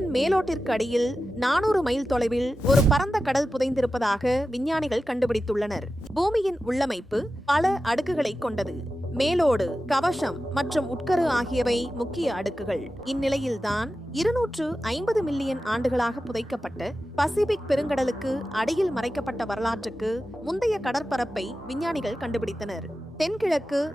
பூமியின் மேலோட்டிற்கு அடியில் நானூறு மைல் தொலைவில் ஒரு பரந்த கடல் புதைந்திருப்பதாக விஞ்ஞானிகள் கண்டுபிடித்துள்ளனர். பூமியின் உள்ளமைப்பு பல அடுக்குகளை கொண்டது. மேலோடு கவசம் மற்றும் உட்கரு ஆகியவை முக்கிய அடுக்குகள். இந்நிலையில்தான் இருநூற்று ஐம்பது மில்லியன் ஆண்டுகளாக புதைக்கப்பட்ட பசிபிக் பெருங்கடலுக்கு அடியில் மறைக்கப்பட்ட வரலாற்றுக்கு முந்தைய கடற்பரப்பை விஞ்ஞானிகள் கண்டுபிடித்தனர். தென்கிழக்கு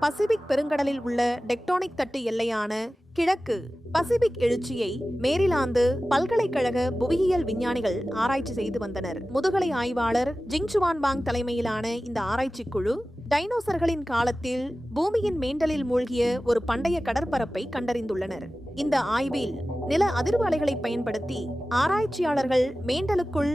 பசிபிக் பெருங்கடலில் உள்ள டெக்டோனிக் தட்டு எல்லையான கிழக்கு பசிபிக் எழுச்சியை மேரிலாந்து பல்கலைக்கழக புவியியல் விஞ்ஞானிகள் ஆராய்ச்சி செய்து வந்தனர். முதுகலை ஆய்வாளர் ஜிங்சுவான்பாங் தலைமையிலான இந்த ஆராய்ச்சி குழு டைனோசர்களின் காலத்தில் பூமியின் மேண்டலில் மூழ்கிய ஒரு பண்டைய கடற்பரப்பை கண்டறிந்துள்ளனர். இந்த ஆய்வில் நில அதிர்வு அலைகளை பயன்படுத்தி ஆராய்ச்சியாளர்கள் மேண்டலுக்குள்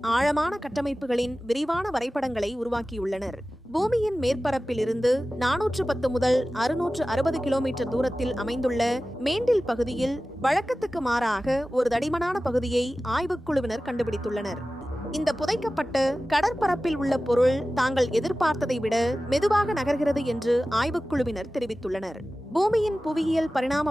ஆழமான கட்டமைப்புகளின் விரிவான வரைபடங்களை உருவாக்கியுள்ளனர். பூமியின் மேற்பரப்பில் இருந்து நானூற்று பத்து முதல் அறுநூற்று அறுபது கிலோமீட்டர் தூரத்தில் அமைந்துள்ள மேண்டில் பகுதியில் வழக்கத்துக்கு மாறாக ஒரு தடிமனான பகுதியை ஆய்வுக்குழுவினர் கண்டுபிடித்துள்ளனர். இந்த புதைக்கப்பட்டு கடற்பரப்பில் உள்ள பொருள் தாங்கள் எதிர்பார்த்ததை விட மெதுவாக நகர்கிறது என்று ஆய்வுக்குழுவினர் தெரிவித்துள்ளனர். பூமியின் புவியியல் பரிணாம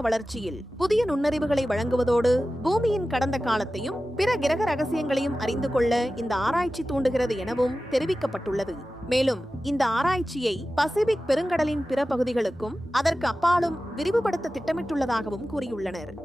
வளர்ச்சியில் புதிய நுண்ணறிவுகளை வழங்குவதோடு பூமியின் கடந்த காலத்தையும் பிற கிரக ரகசியங்களையும் அறிந்து கொள்ள இந்த ஆராய்ச்சி தூண்டுகிறது எனவும் தெரிவிக்கப்பட்டுள்ளது. மேலும் இந்த ஆராய்ச்சியை பசிபிக் பெருங்கடலின் பிற பகுதிகளுக்கும் அதற்கு அப்பாலும் விரிவுபடுத்த திட்டமிட்டுள்ளதாகவும் கூறியுள்ளனர்.